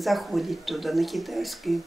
Заходите туда, на китайскую,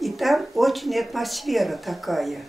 и там очень атмосфера такая,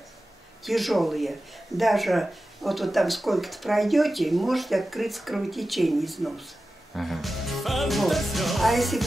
тяжелая. Даже вот, вот там сколько-то пройдете, можете открыться кровотечение из носа. Вот. А если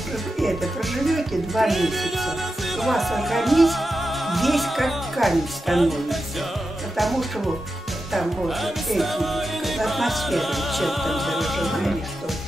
это, проживете два месяца, у вас организм весь как камень становится. Потому что вот там вот эти атмосферы чем там заражены или что-то.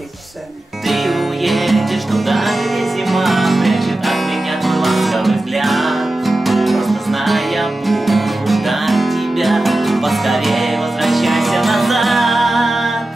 Смотрите сами. Ты уедешь туда, где зима Прячет от меня твой ласковый взгляд Просто знай, я буду ждать тебя Поскорее возвращайся назад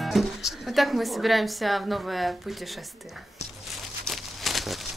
Вот так мы собираемся в новое путешествие.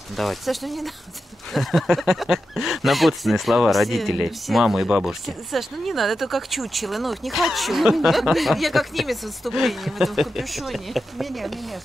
Давайте. Саш, ну не надо. Напутственные слова родителей, мамы и бабушки. Саш, ну не надо, это как чучело, ну не хочу. Я как немец в отступлении в этом капюшоне. Меня, меня.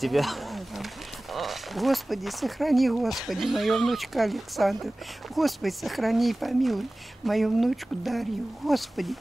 Тебя? Господи, сохрани, Господи, мою внучку Александру. Господи, сохрани и помилуй мою внучку Дарью. Господи,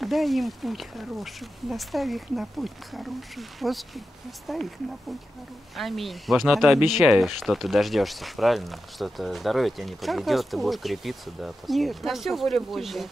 дай им путь хороший, наставь их на путь хороший. Господи, наставь их на путь хороший. Аминь. Важно, ты Аминь. обещаешь, что ты дождешься, правильно? Что то здоровье тебя не подведет, ты будешь крепиться, да, Нет, последнее. На всё воля Божья.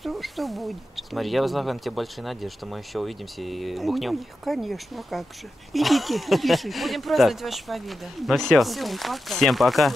Что, что будет? что Смотри, я возлагаю на тебя большие надежды, что мы еще увидимся и Ну, бухнем. конечно, а как же. Идите, бежите. Будем праздновать вашу победу. Ну все, Все, пока. всем пока.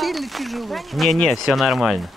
Сильно тяжело. Не-не, все нормально.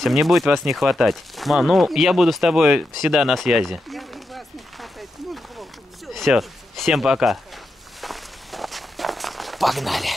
Все, мне будет вас не хватать. Мам, ну я буду с тобой всегда на связи. Все, всем пока. Погнали.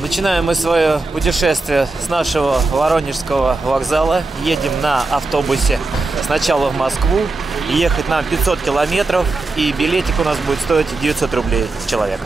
Начинаем мы свое путешествие с нашего Воронежского вокзала. Едем на автобусе сначала в Москву. Ехать нам 500 километров. И билетик у нас будет стоить 900 рублей с человека.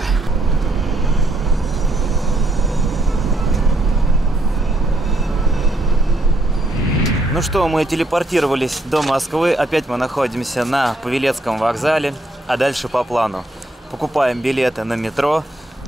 Ну что, мы телепортировались до Москвы. Опять мы находимся на Павелецком вокзале, а дальше по плану. Покупаем билеты на метро,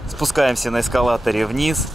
спускаемся на эскалаторе вниз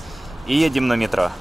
и едем на метро.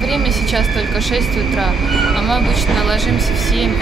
Время сейчас только 6 утра, а мы обычно ложимся в 7-8,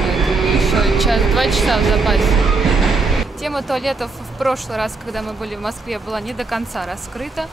поэтому еще час, два часа в запасе. Тема туалетов в прошлый раз, когда мы были в Москве, была не до конца раскрыта.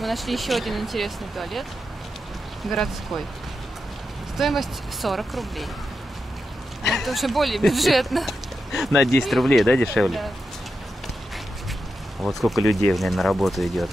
Мы нашли еще один интересный туалет, городской. Стоимость 40 рублей. Но Это уже более бюджетно. На 10 рублей, да, дешевле? Да. Вот сколько людей, блин, на работу идет.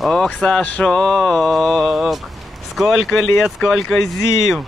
Ох, Сашок! Сколько лет, сколько зим!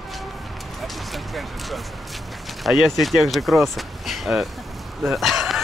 А я все тех же кроссах.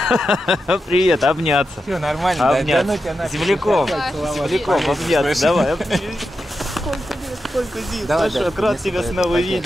Да. Привет, обняться. Все нормально, да, да Обняться. ну тебя нафиг. Земляком. Земляком обняться. Давай. Сколько лет, сколько зим. Давай, Сашок, да, рад тебя снова видеть.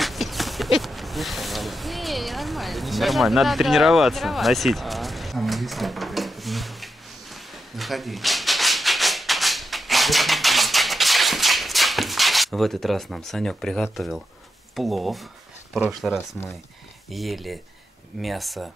Не, не, нормально. Нормально, надо тренироваться, носить. А, да, Заходи. В этот раз нам Санек приготовил плов. В прошлый раз мы ели мясо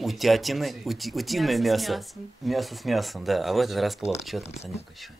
утятины, ути- утиное Мясо с мясо. мясом. Мясо с мясом, да. А в этот раз плов. Что там, Санек, еще?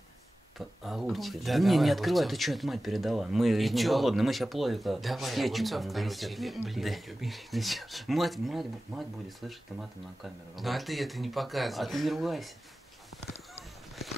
П- Огурчики. Да, Да, не, не давай, открывай, огурцов. ты что, это мать передала. Мы И не чё? голодные, мы сейчас пловика Давай, с кетчупом огурцов, короче, нарисуем. или- блин, Да. убери. Ничего. Мать, мать, мать будет слышать, ты матом на камеру. Ну а ты это не А показывай. ты не ругайся.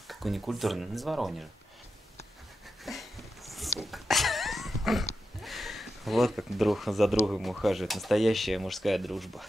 Какой некультурный, из Воронежа. Вот как друг за другом ухаживает. Настоящая мужская дружба.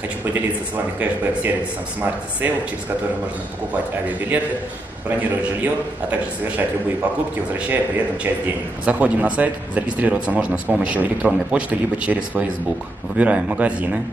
Хочу поделиться с вами кэшбэк-сервисом Smart Sale, через который можно покупать авиабилеты бронировать жилье, а также совершать любые покупки, возвращая при этом часть денег. Заходим на сайт, зарегистрироваться можно с помощью электронной почты, либо через Facebook. Выбираем магазины.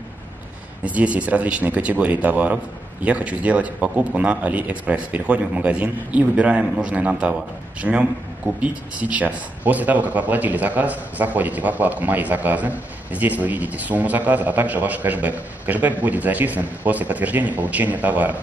Здесь есть различные категории товаров. Я хочу сделать покупку на AliExpress. Переходим в магазин и выбираем нужный нам товар. Жмем «Купить сейчас». После того, как вы оплатили заказ, заходите во вкладку «Мои заказы». Здесь вы видите сумму заказа, а также ваш кэшбэк. Кэшбэк будет зачислен после подтверждения получения товара.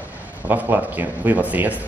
Во вкладке «Вывод средств»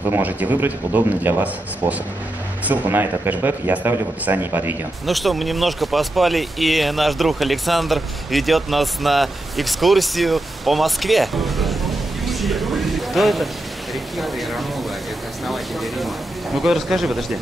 вы можете выбрать удобный для вас способ. Ссылку на этот кэшбэк я оставлю в описании под видео. Ну что, мы немножко поспали, и наш друг Александр ведет нас на экскурсию по Москве. Кто это? Рикелла и Рамула – это основатели Рима. Ну-ка расскажи, подожди.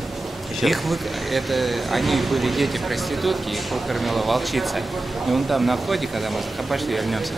Еще Их вы... это они были дети проститутки, их выкормила волчица. И он там на входе, когда мы пошли, вернемся.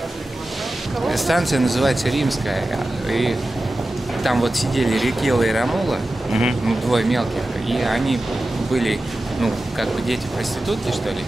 Станция называется Римская. И там вот сидели Рикелла и Рамула, Мгм. ну, двое мелких, и они были, ну, как бы дети проститутки, что ли.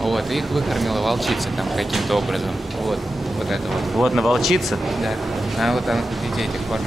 Вот, и их выкормила волчица там каким-то образом. Вот, вот это вот. Вот на волчице? Да. А вот она детей этих кормит.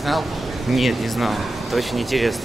Знал? Нет, не знал. Это очень интересно.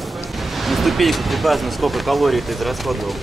На ступеньках указано, сколько калорий ты израсходовал.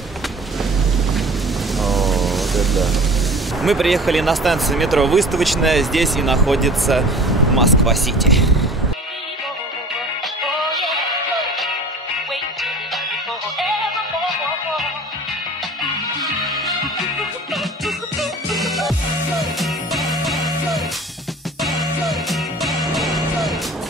О, вот это да. Мы приехали на станцию метро Выставочная. Здесь и находится Москва-Сити.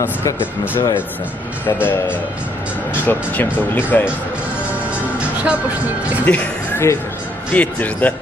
нас, как это называется, когда что-то чем-то увлекаешься? Шапошники. Фетиш, да?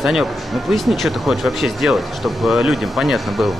Санек, ну поясни, что ты хочешь вообще сделать, чтобы людям понятно было.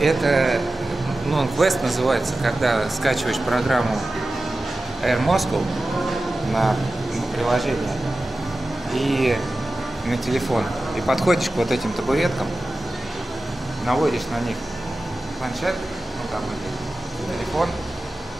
Это, ну, квест называется, когда скачиваешь программу Air Moscow на, на приложение и на телефон. И подходишь к вот этим табуреткам, наводишь на них планшет, ну там или телефон,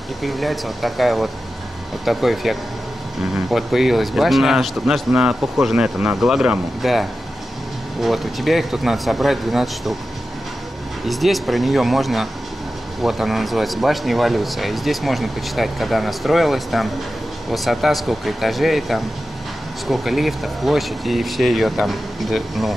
и появляется вот такая вот, вот такой эффект. Мгм. Вот появилась Это башня. на, что, на, на, похоже на это, на голограмму. Да. Вот, у тебя их тут надо собрать 12 штук. И здесь про нее можно, вот она называется, башня эволюция. И здесь можно почитать, когда она строилась, там высота, сколько этажей, там сколько лифтов, площадь и все ее там, ну,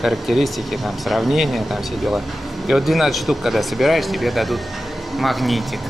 характеристики, там, сравнения, там все дела. И вот 12 штук, когда собираешь, тебе дадут магнитик.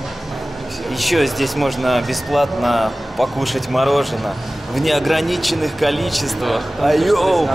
Еще здесь можно бесплатно покушать мороженое в неограниченных количествах. Айоу!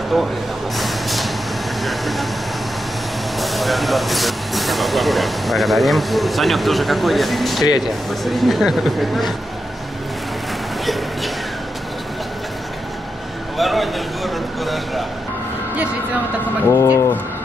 Благодарим. Санек, тоже какой я? Третье. Воронеж, город куража. Держите, вам вот так помогите.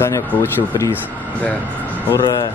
Санек получил приз. Да. Ура!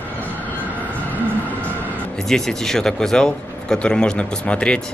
Здесь есть еще такой зал, в котором можно посмотреть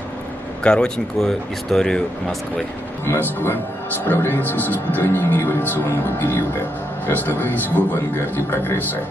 коротенькую историю Москвы. Москва справляется с испытаниями революционного периода, оставаясь в авангарде прогресса.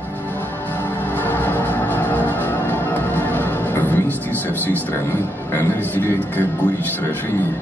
Вместе со всей страной она разделяет как горечь сражений,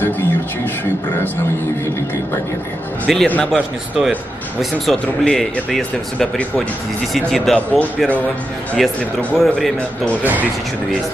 так и ярчайшее празднование Великой Победы. Билет на башню стоит 800 рублей. Это если вы сюда приходите с 10 до пол первого. Если в другое время, то уже 1200.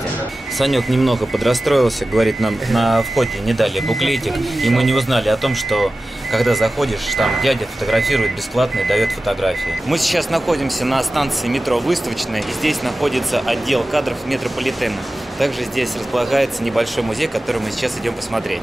Санек немного подрастроился, говорит, нам на входе не дали буклетик, и мы не узнали о том, что когда заходишь, там дядя фотографирует бесплатно и дает фотографии. Мы сейчас находимся на станции метро Выставочная, и здесь находится отдел кадров метрополитена. Также здесь располагается небольшой музей, который мы сейчас идем посмотреть.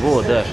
Во, Даш,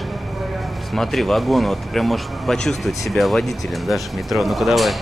смотри, вагон, вот ты прям можешь почувствовать себя водителем, Даш, метро. Ну-ка давай.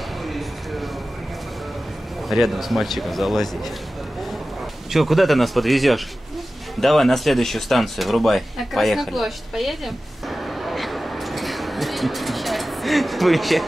Рядом с мальчиком залази. Че, куда ты нас подвезешь? Давай на следующую станцию, врубай. На Красную Поехали. площадь поедем? Выезжай.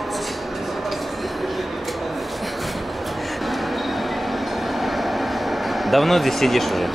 Давно здесь сидишь уже?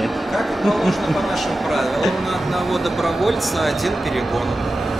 Нет. Как и положено по нашим правилам, на одного добровольца один перегон.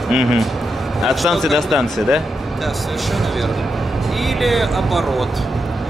Угу. От станции до станции, да? Да, совершенно верно. Или оборот.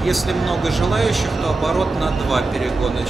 Если много желающих, то оборот на два перегона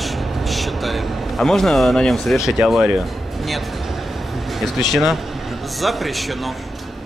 считаем. А можно на нем совершить аварию? Нет, Исключено? запрещено.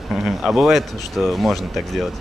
Мгм. А бывает, что можно так сделать?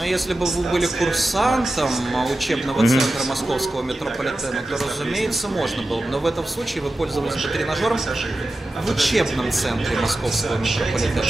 Но если бы вы были курсантом а, учебного центра московского метрополитена, то, разумеется, можно было бы. Но в этом случае вы пользовались бы тренажером в учебном центре московского метрополитена.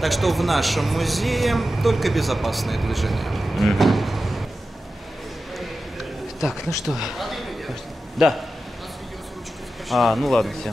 Так что в нашем музее только безопасное движение. Мгм. Так, ну что? Да. А, ну ладно, все.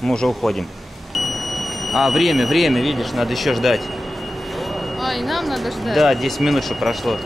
Мы уже уходим. А, время, время, видишь, надо еще ждать. А, и нам надо ждать. Да, 10 минут, что прошло.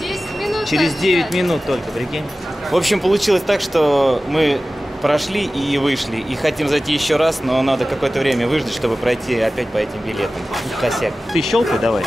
10 минут Через надо 9 ждать. минут только, прикинь. В общем, получилось так, что мы прошли и вышли. И хотим зайти еще раз, но надо какое-то время выждать, чтобы пройти опять по этим билетам. Косяк. Ты щелкай давай,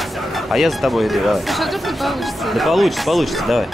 а я за тобой иду, давай. Слушай, а вдруг не получится? Да получится, получится, давай.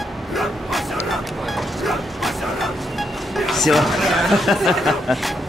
Все.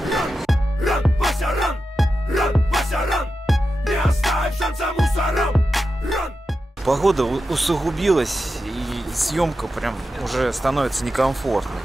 Погода усугубилась, и съемка прям уже становится некомфортной.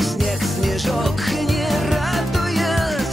Снег, снежок не радует,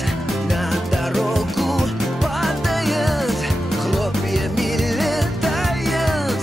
на дорогу падает, хлопьями летает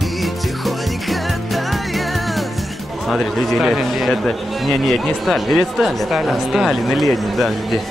и тихонько тает. Смотри, люди, Сталин, Ленин. Это... Не, нет, не Сталин, или Сталин. Сталин, а, Ленин. Сталин и Ленин, да, где.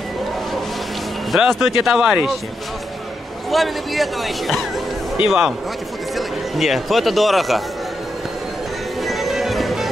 Здравствуйте, товарищи. Пламенный привет, товарищи! И вам. Давайте фото сделаем. Не, фото дорого.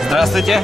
Здравствуйте.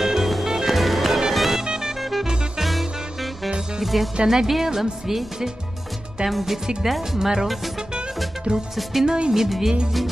Где-то на белом свете, там, где всегда мороз, Трутся спиной медведи,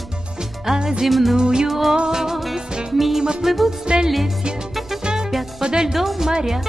а земную ось Мимо плывут столетия, спят подо льдом моря,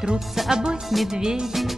Трутся обось медведи,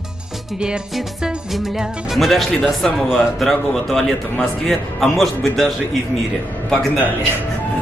вертится земля. Мы дошли до самого дорогого туалета в Москве, а может быть даже и в мире. Погнали.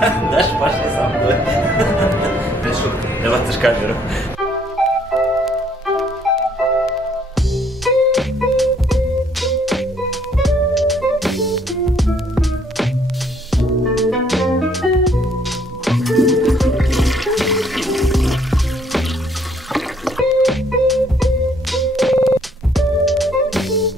Даша, пошли со мной. Это шутка. Давай ты камеру.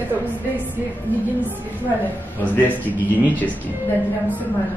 Это узбекский гигиенический туалет. Узбекский гигиенический. Да, для мусульман.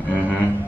Угу.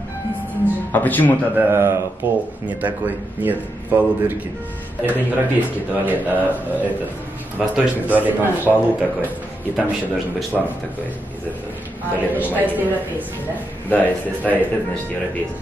А почему тогда пол не такой? Нет, в полу дырки. Это европейский туалет, а э, этот восточный туалет, он в полу такой. И там еще должен быть шланг такой из этого туалетного бумаги. европейский, да? Да, если стоит это, значит европейский.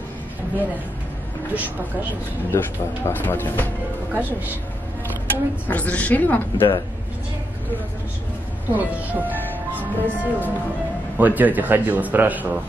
Вера, душ покажешь? Душ по- посмотрим. Покажешь? Разрешили вам? Да. Кто разрешил? Спросила. Вот тетя ходила, спрашивала.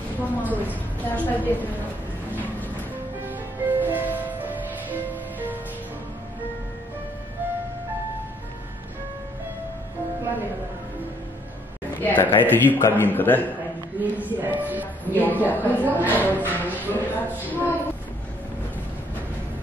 Так, а это вип-кабинка, да?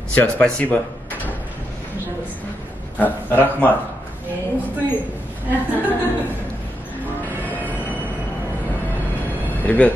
Все, спасибо. Пожалуйста. А, Рахмат. Ух ты! Ребят,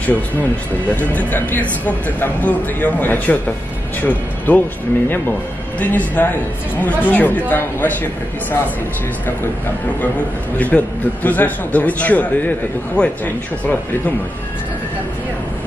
что, уснули что ли? Да? Да капец, сколько ты там был-то, ё А что так? Что, долго что ли меня не было? Да не знаю. Мы же думали, там вообще прописался через какой-то там другой выход. вышел. Ребят, да, Ты да- зашел да вы что, да это, да хватит, ничего, правда, придумать. Что?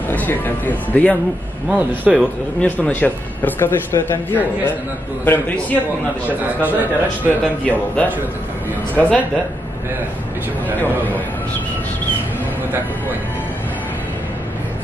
Вообще капец. Да я, мало ли что, я вот мне что надо сейчас рассказать, что я там делал, Конечно, да? надо было Прям присед полно надо сейчас да, рассказать, чё- орать, что я там делал, да? Что ты там делал? Сказать, да? Да, почему Идём. делал? Ну, мы так и поняли.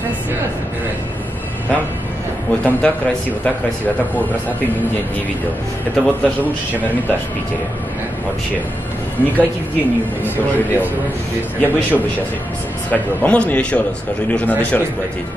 Красиво? Собирайся. Там? Ой, там так красиво, так красиво, я такой красоты нигде не видел. Это вот даже лучше, чем Эрмитаж в Питере. Вообще. Никаких денег бы не пожалел. Я бы еще бы сейчас сходил. А можно я еще раз схожу? Или уже надо еще раз платить?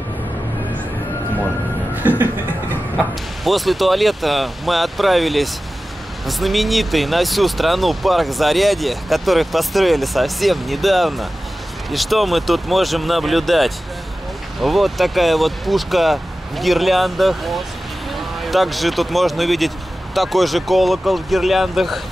Можно. После туалета мы отправились в знаменитый на всю страну парк Зарядье, который построили совсем недавно. И что мы тут можем наблюдать? Вот такая вот пушка в гирляндах. Также тут можно увидеть такой же колокол в гирляндах.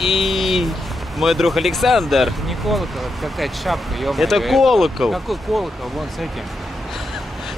И мой друг Александр. Это не колокол, это какая-то шапка, ё Это колокол. Какой колокол? Вон с этим.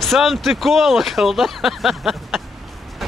Сам ты колокол, да?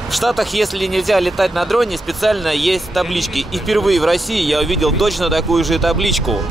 В Штатах, если нельзя летать на дроне, специально есть таблички. И впервые в России я увидел точно такую же табличку.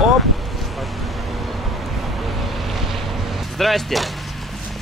Оп! Здрасте.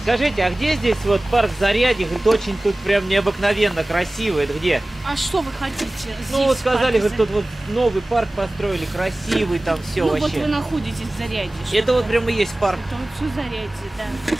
Скажите, а где здесь вот парк Зарядье? Говорит, очень тут прям необыкновенно красиво. Это где? А что вы хотите? Ну, вот сказали, говорит, тут вот новый парк построили, красивый, там все Ну вот вообще. вы находитесь в Зарядье. Это вот прямо и есть парк. Это вот все Зарядье, да.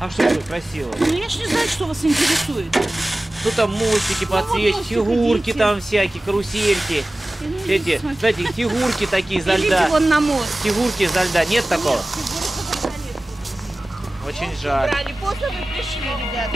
А что тут красиво? Ну я ж не знаю, что вас интересует. Ну там мостики, вот подсвечки, мостик, фигурки идите. там всякие, карусельки. Ну, Эти, смотри. знаете, фигурки такие изо льда. вон на мост. Фигурки изо льда. Нет такого? Очень жаль. Брали после вы пришли, ребята.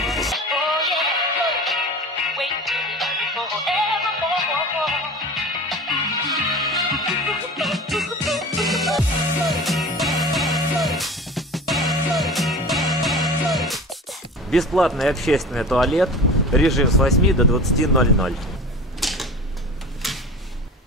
Бесплатный общественный туалет. Режим с 8 до 20.00.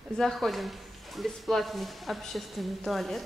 Заходим в бесплатный общественный туалет.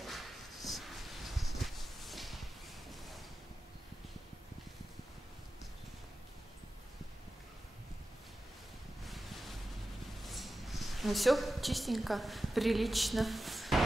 Ну все чистенько, прилично.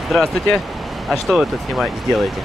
Здравствуйте. А что вы тут снимаете, делаете?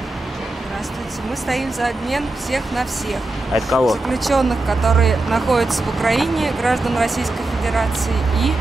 Здравствуйте. Мы стоим за обмен всех на всех. А это кого? Заключенных, которые находятся в Украине, граждан Российской Федерации, и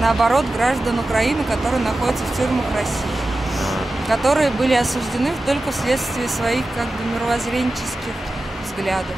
наоборот, граждан Украины, которые находятся в тюрьмах России, которые были осуждены только вследствие своих как бы мировоззренческих взглядов.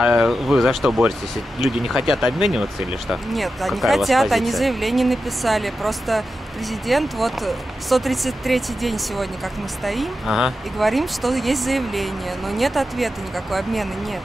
А вы за что боретесь? Люди не хотят обмениваться или что? Нет, они Какая хотят, они заявление написали. Просто президент, вот 133-й день сегодня, как мы стоим, Ага. и говорим, что есть заявление, но нет ответа, никакой обмена нет.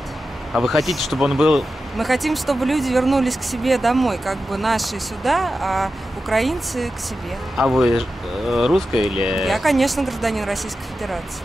А вы хотите, чтобы он был... Мы хотим, чтобы люди вернулись к себе домой, как бы наши сюда, а украинцы к себе. А вы э, русская или... Я, конечно, гражданин Российской Федерации.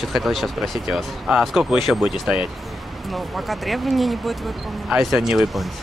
Что-то хотел сейчас спросить у вас. А сколько вы еще будете стоять? Но пока требование не будет выполнено. А если он не выполнится?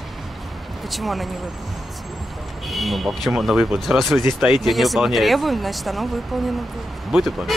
Почему оно не выполнится? Ну, а почему он выполнится? Раз вы здесь стоите Ну, и не если мы выполняете. требуем, значит оно выполнено будет. Будет выполнено?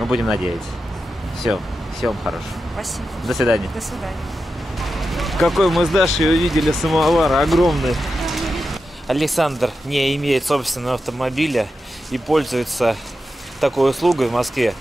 Ну, будем надеяться. Все, всего вам хорошего. Спасибо. До свидания. До свидания. Какой мы с Дашей увидели самовар огромный. Александр не имеет собственного автомобиля и пользуется такой услугой в Москве.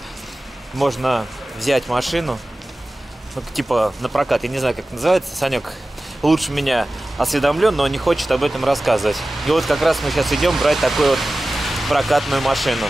Можно взять машину, ну, типа на прокат, я не знаю, как это называется, Санек лучше меня осведомлен, но не хочет об этом рассказывать. И вот как раз мы сейчас идем брать такую вот прокатную машину.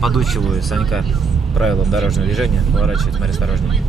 Подучиваю Санька правилам дорожного движения, поворачивать, смотри, осторожнее.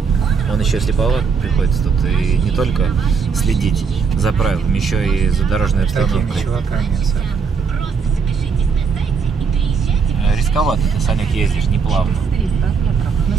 Он еще слеповат приходится тут и не только следить за правилами, еще и за дорожной Такими обстановкой. чуваками, особенно. Э, Рисковато ты, Санек, ездишь, не плавно.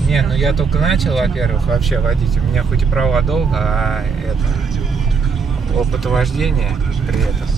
Не, ну я только начал, во-первых, вообще водить. У меня хоть и права долго, а это опыта вождения при этом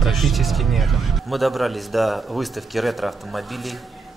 практически нет. Мы добрались до выставки ретро-автомобилей.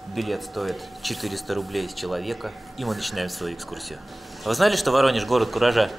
Билет стоит 400 рублей с человека, и мы начинаем свою экскурсию. А Вы знали, что Воронеж город куража?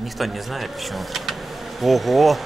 Никто не знает почему. Ого!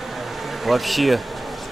Вообще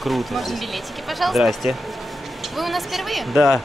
круто. Можно здесь. билетики, пожалуйста? Здрасте. Вы у нас впервые? Да.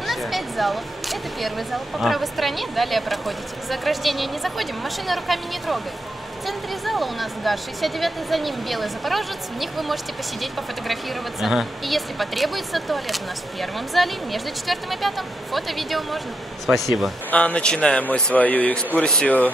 У нас пять залов. Это первый зал. По А. правой стороне далее проходите. За ограждение не заходим, машины руками не трогаем. В центре зала у нас ГАЗ 69 за ним белый запорожец. В них вы можете посидеть, пофотографироваться. Ага. И если потребуется, туалет у нас в первом зале, между четвертым и пятым. Фото, видео можно. Спасибо. А начинаем мы свою экскурсию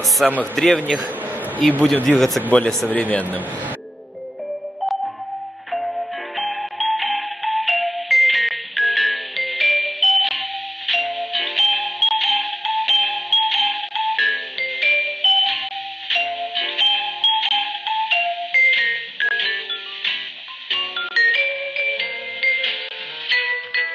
с самых древних и будем двигаться к более современным.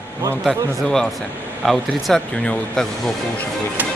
Да, ну он так назывался. А у тридцатки у него вот так сбоку уши были.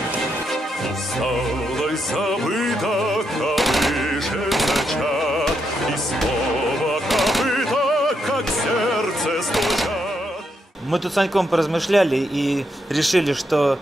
Мы тут с Саньком поразмышляли и решили, что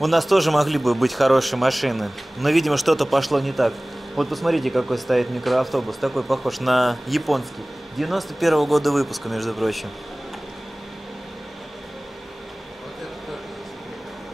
у нас тоже могли бы быть хорошие машины. Но, видимо, что-то пошло не так. Вот посмотрите, какой стоит микроавтобус. Такой похож на японский. 91 года выпуска, между прочим.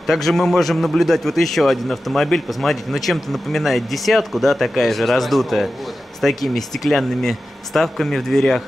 Также мы можем наблюдать вот еще один автомобиль. Посмотрите, ну чем-то напоминает десятку, да, такая же раздутая. С такими стеклянными вставками в дверях.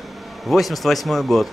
88 год.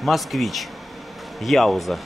Москвич. Яуза.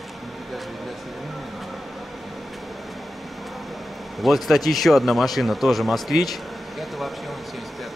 Вот, кстати, еще одна машина, тоже москвич. Это вообще он 75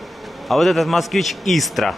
А вот этот москвич Истра.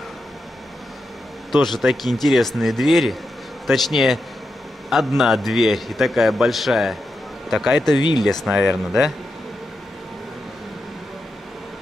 Тоже такие интересные двери. Точнее, одна дверь и такая большая. Такая это Виллис, наверное, да?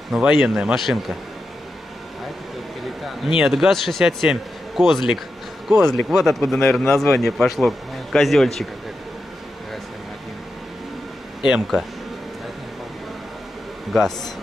Ну, военная машинка. А. Нет, ГАЗ-67. Козлик. Козлик. Вот откуда, наверное, название пошло. Козельчик. М-ка. ГАЗ.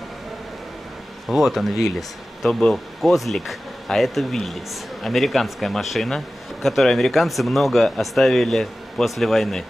Вот он, Виллис. То был Козлик, а это Виллис. Американская машина, которую американцы много оставили после войны.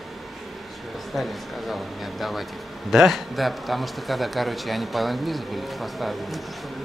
Сталин сказал мне отдавать их. Да? Да, потому что когда, короче, они по английски были поставлены,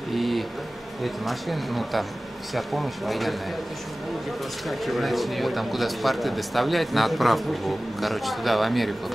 и эти машины, ну там вся помощь военная, начали ее там куда-то в порты доставлять на отправку, короче, туда, в Америку.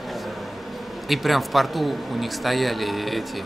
И прям в порту у них стояли эти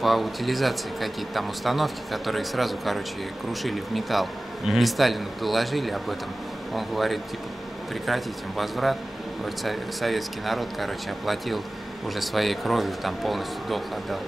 по утилизации какие-то там установки, которые сразу, короче, крушили в металл. Мгм. И Сталину доложили об этом. Он говорит, типа, прекратить им возврат. Говорит, со- советский народ, короче, оплатил уже своей кровью, там полностью долг отдал.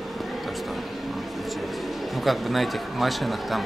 То, что ну, случилось. Ну, как бы на этих машинах там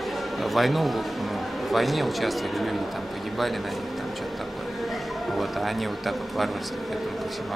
войну, ну, в войне участвовали люди, там погибали на них, там что-то такое. Вот, а они вот так вот варварски к этому ко всему.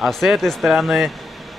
А с этой стороны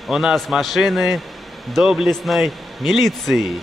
у нас машины доблестной милиции.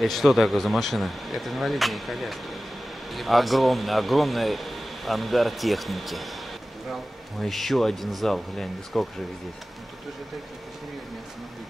Это что такое за машина? Это инвалидные коляски. Огромная, огромная ангар техники. Зал. Ой, еще один зал, глянь, сколько же их здесь. Ну, тут уже такие посерьезнее автомобили.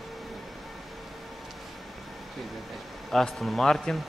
Астон Мартин.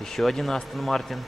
Еще один Астон Мартин.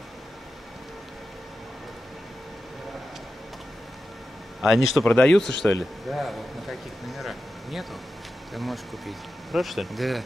А они что, продаются, что ли? Да, вот на каких номерах нету, ты можешь купить. Правда, что ли? Да.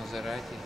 Мазерати.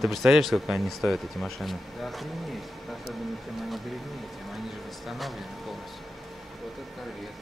Ты представляешь, сколько они стоят, эти машины? Да, охренеть. Особенно чем они древнее, тем они же восстановлены полностью. Вот это корвет.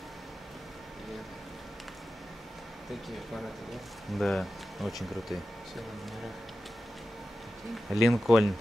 И это. Такие аппараты, да? Да, очень крутые. Все на номерах. Линкольн,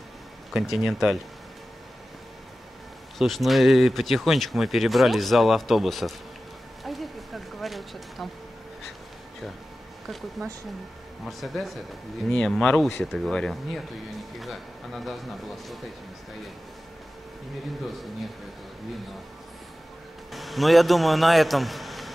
Континенталь. Слушай, ну и потихонечку мы перебрались в зал автобусов. А где ты, как говорил, что-то там? Что? Какую-то машину. Мерседес это? Или- Не, Маруся ты говорил. Нету ее нифига. Она должна была с вот этими стоять. И Меридоса нету этого длинного. Ну, я думаю, на этом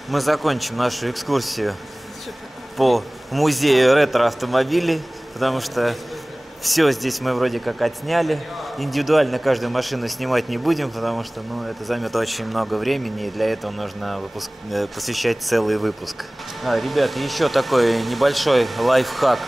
мы закончим нашу экскурсию по музею ретро-автомобилей, потому что все здесь мы вроде как отсняли. Индивидуально каждую машину снимать не будем, потому что ну, это займет очень много времени, и для этого нужно выпуск- э, посвящать целый выпуск. А, ребят, еще такой небольшой лайфхак.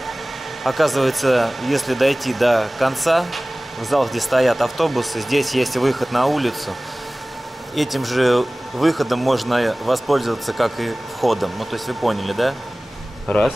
Оказывается, если дойти до конца, в зал, где стоят автобусы, здесь есть выход на улицу. Этим же выходом можно воспользоваться как и входом. Ну, то есть вы поняли, да? Раз.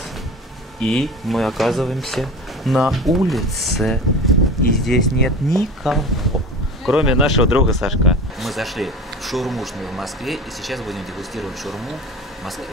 И мы оказываемся на улице. И здесь нет никого. Кроме нашего друга Сашка. Мы зашли в шаурмушную в Москве и сейчас будем дегустировать шаурму в Москве.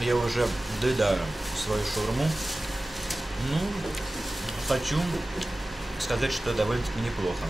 Я уже доедаю свою шаурму. Ну, хочу сказать, что довольно-таки неплохо.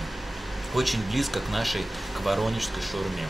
Очень близко к нашей, к воронежской шаурме.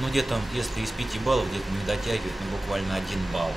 Ну, где-то, если из 5 баллов, где-то не дотягивает, ну, буквально один балл.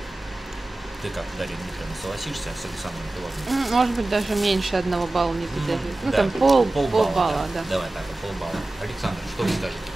Ты как, Дарья Дмитриевна, согласишься с Александром Пилотом? М, Может быть, даже меньше одного балла не дотягивает. Ну, Да, там пол, полбалла, полбалла, да. Давай так, вот полбалла. Александр, что вы скажете?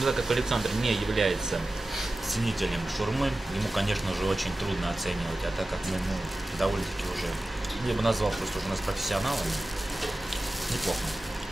Ну, так как Александр не является ценителем шурмы, ему, конечно же, очень трудно оценивать, а так как мы ну, довольно-таки уже, я бы назвал просто уже нас профессионалами, неплохо,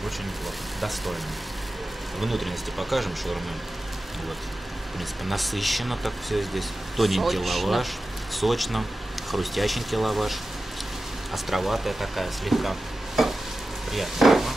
очень неплохо, достойно. Внутренности покажем шаурмы. Вот. В принципе, насыщенно так все здесь. Тоненький Сочно. лаваш, сочно, хрустященький лаваш, островатая такая слегка. Приятная форма.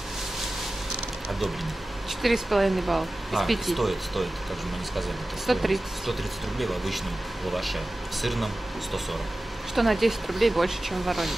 Четыре с половиной балла из А, пяти. стоит, стоит, как же мы не сказали. это 130. стоимость. 130 рублей в обычном лаваше. В сырном 140. Что на 10 рублей больше, чем в Воронеже.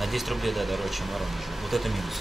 На 10 рублей, да, дороже, чем в Воронеже. Вот это минус.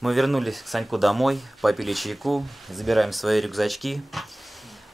Мы вернулись к Саньку домой, попили чайку, забираем свои рюкзачки,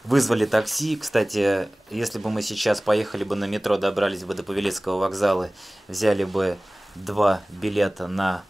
вызвали такси. Кстати, если бы мы сейчас поехали бы на метро, добрались бы до Павелецкого вокзала, взяли бы два билета на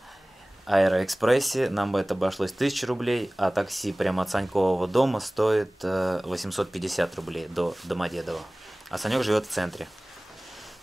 Аэроэкспрессе, нам бы это обошлось 1000 рублей, а такси прямо от Санькового дома стоит э, 850 рублей до Домодедово. А Санек живет в центре.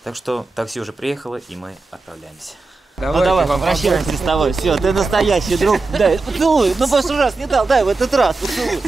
Так что такси уже приехало, и мы отправляемся. Ну давай, вам попрощаемся побольше. с тобой. Все, ты настоящий друг. Дай, поцелуй. Ну, в прошлый раз не дал, дай в этот раз поцелуй.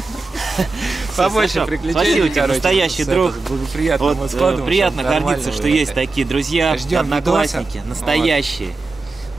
Побольше приключений, Спасибо тебе, настоящий друг. этого благоприятным Вот, э, приятно гордиться, что есть такие друзья, Ждем одноклассники, видоса. настоящие.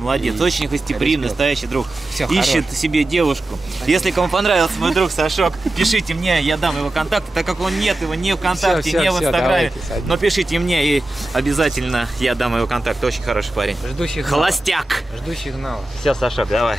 Молодец, очень гостеприимный, настоящий друг. Всё, Ищет хорош. себе девушку. Если кому понравился мой друг Сашок, пишите мне, я дам его контакты, так как он нет его ни ВКонтакте, Всё, всё, ни в Инстаграме. давайте. Но пишите мне, и обязательно я дам его контакт. Очень хороший парень. Жду сигнала. Холостяк. Жду сигнала. Все, Сашок, давай.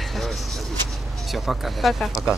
Все, пока. Даша. Пока. Пока.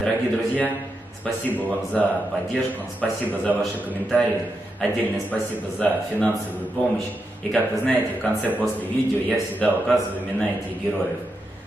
Дорогие друзья, спасибо вам за поддержку, спасибо за ваши комментарии, отдельное спасибо за финансовую помощь. И как вы знаете, в конце после видео я всегда указываю имена этих героев.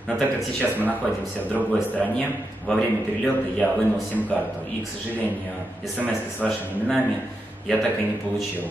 Но так как сейчас мы находимся в другой стране, во время перелета я вынул сим-карту. И, к сожалению, смс с вашими именами я так и не получил.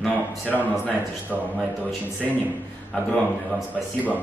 Но все равно знаете, что мы это очень ценим. Огромное вам спасибо.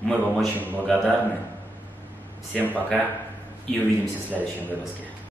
Мы вам очень благодарны. Всем пока и увидимся в следующем выпуске.